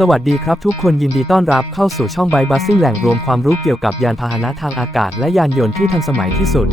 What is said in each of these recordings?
สวัสดีครับทุกคนยินดีต้อนรับเข้าสู่ช่องไบบัสซิ่งแหล่งรวมความรู้เกี่ยวกับยานพาหนะทางอากาศและยานยนต์ที่ทันสมัยที่สุด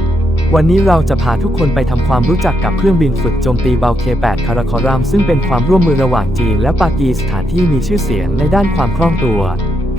วันนี้เราจะพาทุกคนไปทำความรู้จักกับเครื่องบินฝึกโจมตีเบล K8 คาราคอรัมซึ่งเป็นความร่วมมือระหว่างจีนและปากีสถานที่มีชื่อเสียงในด้านความคล่องตัว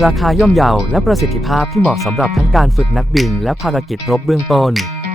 ราคาย่อมเยาและประสิทธิภาพที่เหมาะสำหรับทั้งการฝึกนักบินและภารกิจรบเบื้องต้น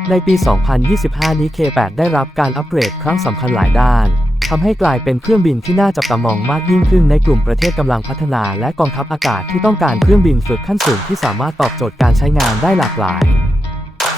ในปี 2025 นี้ K8 ได้รับการอัปเกรดครั้งสำคัญหลายด้าน ทำให้กลายเป็นเครื่องบินที่น่าจับตามองมากยิ่งขึ้นในกลุ่มประเทศกำลังพัฒนา และกองทัพอากาศที่ต้องการเครื่องบินฝึกขั้นสูงที่สามารถตอบโจทย์การใช้งานได้หลากหลาย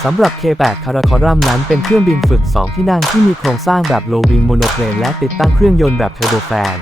สำหรับ K8 คาราคอรัมนั้นเป็นเครื่องบินฝึก 2 ที่นั่งที่มีโครงสร้างแบบโลวิงโมโนเพลนและติดตั้งเครื่องยนต์แบบเทอร์โบแฟน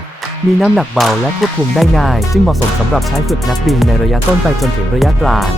มีน้ำหนักเบาและควบคุมได้ง่ายจึงเหมาะสมสำหรับใช้ฝึกนักบินในระยะต้นไปจนถึงระยะกลาง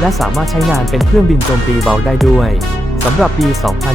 และสามารถใช้งานเป็นเครื่องบินโจมตีเบาได้ด้วย สำหรับปี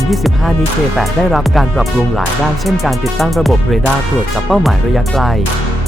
2025 นี้ K8 ได้รับการปรับปรุงหลายด้านเช่นการติดตั้งระบบเรดาร์ตรวจจับเป้าหมายระยะไกล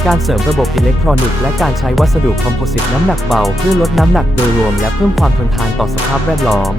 การเสริมระบบอิเล็กทรอนิกส์และการใช้วัสดุคอมโพสิตน้ำหนักเบาเพื่อลดน้ำหนักโดยรวมและเพิ่มความทนทานต่อสภาพแวดล้อม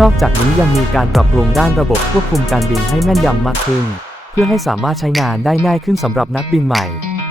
นอกจากนี้ยังมีการปรับปรุงด้านระบบควบคุมการบินให้แม่นยำมากขึ้น เพื่อให้สามารถใช้งานได้ง่ายขึ้นสำหรับนักบินใหม่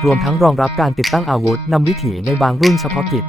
รวมทั้งรองรับการติดตั้งอาวุธนำวิถีในบางรุ่นเฉพาะกิจ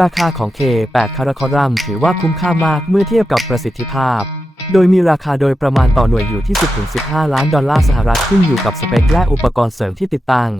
ราคาของ K8 คาราคอรัมถือว่าคุ้มค่ามากเมื่อเทียบกับประสิทธิภาพ โดยมีราคาโดยประมาณต่อหน่วยอยู่ที่ 10-15 ล้านดอลลาร์สหรัฐขึ้นอยู่กับสเปคและอุปกรณ์เสริมที่ติดตั้ง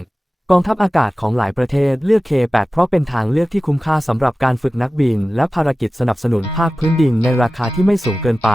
กองทัพอากาศของหลายประเทศเลือก K8 เพราะเป็นทางเลือกที่คุ้มค่าสำหรับการฝึกนักบิน และภารกิจสนับสนุนภาคพื้นดินในราคาที่ไม่สูงเกินไป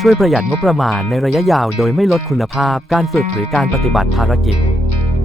ช่วยประหยัดงบประมาณในระยะยาวโดยไม่ลดคุณภาพการฝึกหรือการปฏิบัติภารกิจ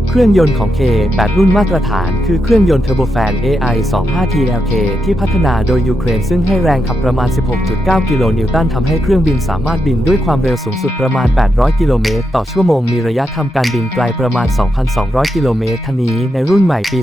เครื่องยนต์ของ K8 รุ่นมาตรฐานคือเครื่องยนต์เทอร์โบแฟน AI 25 TLK ที่พัฒนาโดยยูเครนซึ่งให้แรงขับประมาณ 16.9 กิโลนิวตันทำให้เครื่องบินสามารถบินด้วยความเร็วสูงสุดประมาณ 800 กิโลเมตรต่อชั่วโมงมีระยะทำการบินไกลประมาณ 2,200 กิโลเมตรทันนี้ในรุ่นใหม่ปี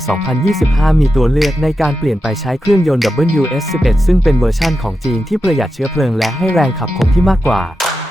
2025 มีตัวเลือกในการเปลี่ยนไปใช้เครื่องยนต์ WS11 ซึ่งเป็นเวอร์ชั่นของจีนที่ประหยัดเชื้อเพลิงและให้แรงขับคงที่มากกว่า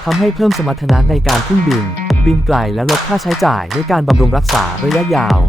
ทำให้เพิ่มสมรรถนะในการขึ้นบิน บินไกลและลดค่าใช้จ่ายในการบำรุงรักษาระยะยาว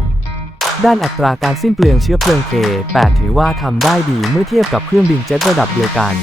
ด้านอัตราการสิ้นเปลืองเชื้อเพลิง K8 ถือว่าทำได้ดีเมื่อเทียบกับเครื่องบินเจ็ตระดับเดียวกัน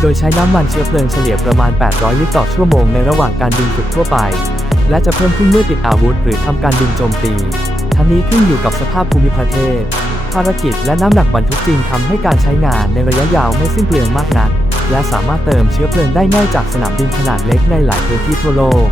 โดยใช้น้ำมันเชื้อเพลิงเฉลี่ยประมาณ 800 ลิตรต่อชั่วโมงในระหว่างการบินฝึกทั่วไป และจะเพิ่มขึ้นเมื่อติดอาวุธ หรือทำการบินโจมตี ทั้งนี้ขึ้นอยู่กับสภาพภูมิประเทศ ภารกิจและน้ำหนักบรรทุกจริงทำให้การใช้งานในระยะยาวไม่สิ้นเปลืองมากนักและสามารถเติมเชื้อเพลิงได้ง่ายจากสนามบินขนาดเล็กในหลายพื้นที่ทั่วโลก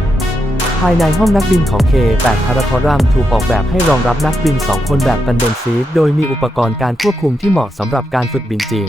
ภายในห้องนักบินของ K8 คาราคอรัมถูกออกแบบให้รองรับนักบิน 2 คนแบบตันเดนซีโดยมีอุปกรณ์การควบคุมที่เหมาะสำหรับการฝึกบินจริง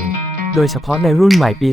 โดยเฉพาะในรุ่นใหม่ปี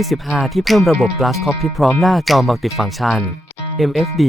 2025 ที่เพิ่มระบบ Glass Cockpit พร้อมหน้าจอ Multifunction MFD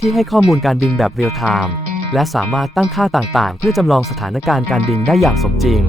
ที่ให้ข้อมูลการบินแบบเรียลไทม์และสามารถตั้งค่าต่างๆ เพื่อจำลองสถานการณ์การบินได้อย่างสมจริง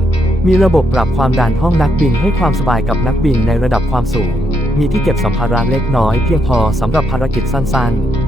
มีระบบปรับความดันห้องนักบินให้ความสบายกับนักบินในระดับความสูง มีที่เก็บสัมภาระเล็กน้อยเพียงพอสำหรับภารกิจสั้นๆ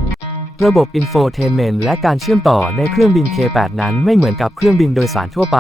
ระบบอินโฟเทนเมนต์และการเชื่อมต่อในเครื่องบิน K8 นั้นไม่เหมือนกับเครื่องบินโดยสารทั่วไป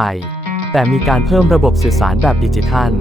แต่มีการเพิ่มระบบสื่อสารแบบดิจิทัล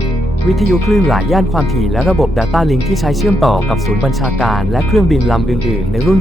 วิทยุคลื่นหลายย่านความถี่และระบบ Data Link ที่ใช้เชื่อมต่อกับศูนย์บัญชาการและเครื่องบินลำอื่น ๆ ในรุ่น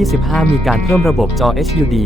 2025 มีการเพิ่มระบบจอ HUD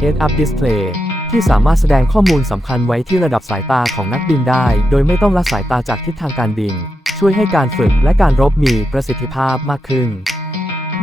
Head-Up Display ที่สามารถแสดงข้อมูลสำคัญไว้ที่ระดับสายตาของนักบินได้ โดยไม่ต้องละสายตาจากทิศทางการบิน ช่วยให้การฝึกและการรบมีประสิทธิภาพมากขึ้น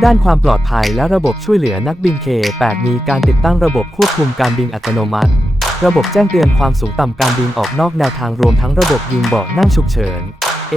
ด้านความปลอดภัยและระบบช่วยเหลือนักบิน K8 มีการติดตั้งระบบควบคุมการบินอัตโนมัติ ระบบแจ้งเตือนความสูงต่ำการบินออกนอกแนวทางรวมทั้งระบบยิงเบาะนั่งฉุกเฉิน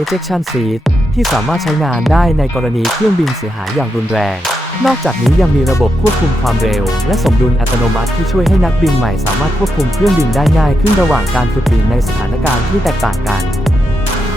Ejection Seat ที่สามารถใช้งานได้ในกรณีเครื่องบินเสียหายอย่างรุนแรง นอกจากนี้ยังมีระบบควบคุมความเร็ว และสมดุลอัตโนมัติที่ช่วยให้นักบินใหม่สามารถควบคุมเครื่องบินได้ง่ายขึ้นระหว่างการฝึกบินในสถานการณ์ที่แตกต่างกัน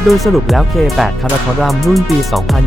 โดยสรุปแล้ว K8 คาราคอรัมรุ่นปี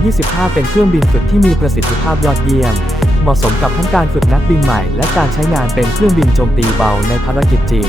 2025 เป็นเครื่องบินฝึกที่มีประสิทธิภาพยอดเยี่ยม เหมาะสมกับทั้งการฝึกนักบินใหม่ และการใช้งานเป็นเครื่องบินโจมตีเบาในภารกิจจริง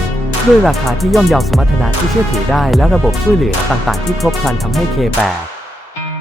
ด้วยราคาที่ย่อมเยาสมรรถนะที่เชื่อถือได้ และระบบช่วยเหลือต่างๆ ที่ครบครันทำให้ K8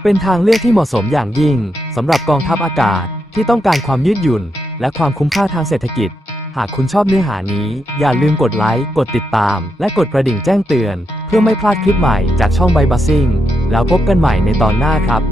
เป็นทางเลือกที่เหมาะสมอย่างยิ่งสำหรับกองทัพอากาศที่ต้องการความยืดหยุ่น และความคุ้มค่าทางเศรษฐกิจ หากคุณชอบเนื้อหานี้ อย่าลืมกดไลค์ กดติดตาม และกดกระดิ่งแจ้งเตือน เพื่อไม่พลาดคลิปใหม่จากช่องไบบัสซิงแล้วพบกันใหม่ในตอนหน้าครับ